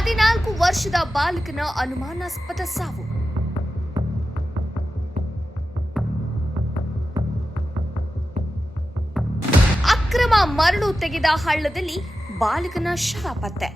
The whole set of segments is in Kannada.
ಹದಿನಾಲ್ಕು ವರ್ಷದ ಬಾಲಕನ ಅನುಮಾನಾಸ್ಪದ ಸಾವು. ಅಕ್ರಮ ಮರಳು ತೆಗೆದ ಹಳ್ಳದಲ್ಲಿ ಬಾಲಕನ ಶವ ಪತ್ತೆ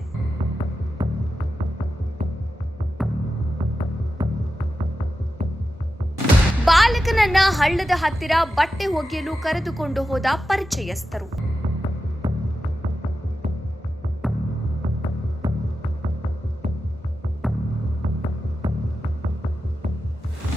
ಬಾಲಕನನ್ನ ಹಳ್ಳದ ಹತ್ತಿರ ಬಟ್ಟೆ ಒಗೆಯಲು ಕರೆದುಕೊಂಡು ಹೋದ ಪರಿಚಯಸ್ಥರು.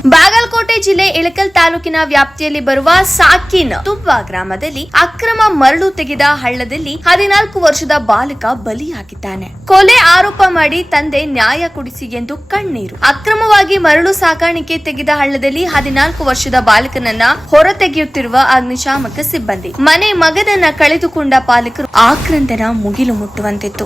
ಬಾಗಲಕೋಟೆ ಜಿಲ್ಲೆ ಇಳಕಲ್ ತಾಲೂಕಿನ ವ್ಯಾಪ್ತಿಯಲ್ಲಿ ಬರುವ ಸಾಕಿನ್ ತುಬ್ಬ ಗ್ರಾಮದಲ್ಲಿ ಅಕ್ರಮ ಮರಳು ತೆಗೆದ ಹಳ್ಳದಲ್ಲಿ ಹದಿನಾಲ್ಕು ವರ್ಷದ ಬಾಲಕ ಬಲಿಯಾಗಿದ್ದಾನೆ. ಕೊಲೆ ಆರೋಪ ಮಾಡಿ ತಂದೆ ನ್ಯಾಯ ಕೊಡಿಸಿ ಎಂದು ಕಣ್ಣೀರು. ಅಕ್ರಮವಾಗಿ ಮರಳು ಸಾಕಾಣಿಕೆ ತೆಗೆದ ಹಳ್ಳದಲ್ಲಿ ಹದಿನಾಲ್ಕು ವರ್ಷದ ಬಾಲಕನನ್ನ ಹೊರತೆಗೆಯುತ್ತಿರುವ ಅಗ್ನಿಶಾಮಕ ಸಿಬ್ಬಂದಿ. ಮನೆ ಮಗನನ್ನ ಕಳೆದುಕೊಂಡ ಪಾಲಕರು ಆಕ್ರಂದನ ಮುಗಿಲು ಮುಟ್ಟುವಂತಿತ್ತು.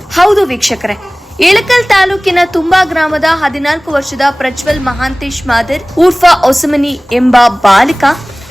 ಹೌದು ವೀಕ್ಷಕರೇ ಇಳಕಲ್ ತಾಲೂಕಿನ ತುಂಬಾ ಗ್ರಾಮದ ಹದಿನಾಲ್ಕು ವರ್ಷದ ಪ್ರಜ್ವಲ್ ಮಹಾಂತೇಶ್ ಮಾದರ್, ಉರ್ಫ ಒಸಮನಿ ಎಂಬ ಬಾಲಕ,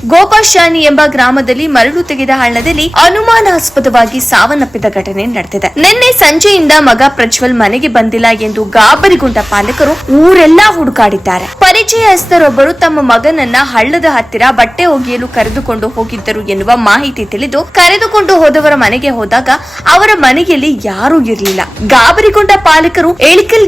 ಗೋಪಾಶಾನಿ ಎಂಬ ಗ್ರಾಮದಲ್ಲಿ ಮರಳು ತೆಗೆದ ಹಳ್ಳದಲ್ಲಿ ಅನುಮಾನಾಸ್ಪದವಾಗಿ ಸಾವನ್ನಪ್ಪಿದ ಘಟನೆ ನಡೆದಿದೆ. ನಿನ್ನೆ ಸಂಜೆಯಿಂದ ಮಗ ಪ್ರಜ್ವಲ್ ಮನೆಗೆ ಬಂದಿಲ್ಲ ಎಂದು ಗಾಬರಿಗೊಂಡ ಪಾಲಕರು ಊರೆಲ್ಲಾ ಹುಡುಕಾಡಿದ್ದಾರೆ. ಪರಿಚಯಸ್ಥರೊಬ್ಬರು ತಮ್ಮ ಮಗನನ್ನ ಹಳ್ಳದ ಹತ್ತಿರ ಬಟ್ಟೆ ಒಗೆಯಲು ಕರೆದುಕೊಂಡು ಹೋಗಿದ್ದರು ಎನ್ನುವ ಮಾಹಿತಿ ತಿಳಿದು ಕರೆದುಕೊಂಡು ಹೋದವರ ಮನೆಗೆ ಹೋದಾಗ ಅವರ ಮನೆಯಲ್ಲಿ ಯಾರೂ ಇರಲಿಲ್ಲ. ಗಾಬರಿಗೊಂಡ ಪಾಲಕರು ಎಳಿಕಲ್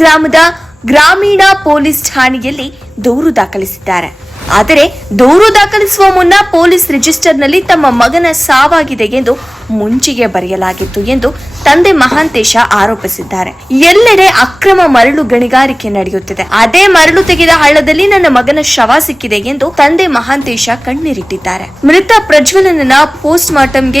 ಗ್ರಾಮದ ಗ್ರಾಮೀಣ ಪೊಲೀಸ್ ಠಾಣೆಯಲ್ಲಿ ದೂರು ದಾಖಲಿಸಿದ್ದಾರೆ. ಆದರೆ ದೂರು ದಾಖಲಿಸುವ ಮುನ್ನ ಪೊಲೀಸ್ ರಿಜಿಸ್ಟರ್ನಲ್ಲಿ ತಮ್ಮ ಮಗನ ಸಾವಾಗಿದೆ ಎಂದು ಮುಂಚಿಗೆ ಬರೆಯಲಾಗಿತ್ತು ಎಂದು ತಂದೆ ಮಹಾಂತೇಶ ಆರೋಪಿಸಿದ್ದಾರೆ. ಎಲ್ಲೆಡೆ ಅಕ್ರಮ ಮರಳು ಗಣಿಗಾರಿಕೆ ನಡೆಯುತ್ತಿದೆ. ಅದೇ ಮರಳು ತೆಗೆದ ಹಳ್ಳದಲ್ಲಿ ನನ್ನ ಮಗನ ಶವ ಸಿಕ್ಕಿದೆ ಎಂದು ತಂದೆ ಮಹಾಂತೇಶ ಕಣ್ಣೀರಿಟ್ಟಿದ್ದಾರೆ. ಮೃತ ಪ್ರಜ್ವಲನನ್ನ ಪೋಸ್ಟ್ ಮಾರ್ಟಂಗೆ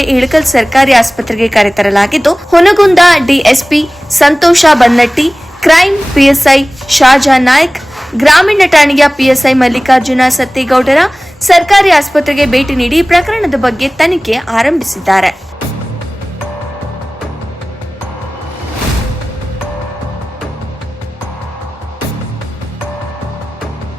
ಇಳಕಲ್ ಸರ್ಕಾರಿ ಆಸ್ಪತ್ರೆಗೆ ಕರೆತರಲಾಗಿದ್ದು, Hungund DSP Santosh Bannatti crime PSI Shaja Naik ಗ್ರಾಮೀಣ ಠಾಣೆಯ ಪಿಎಸ್ಐ ಮಲ್ಲಿಕಾರ್ಜುನ ಸತ್ತೇಗೌಡರ ಸರ್ಕಾರಿ ಆಸ್ಪತ್ರೆಗೆ ಭೇಟಿ ನೀಡಿ ಪ್ರಕರಣದ ಬಗ್ಗೆ ತನಿಖೆ ಆರಂಭಿಸಿದ್ದಾರೆ.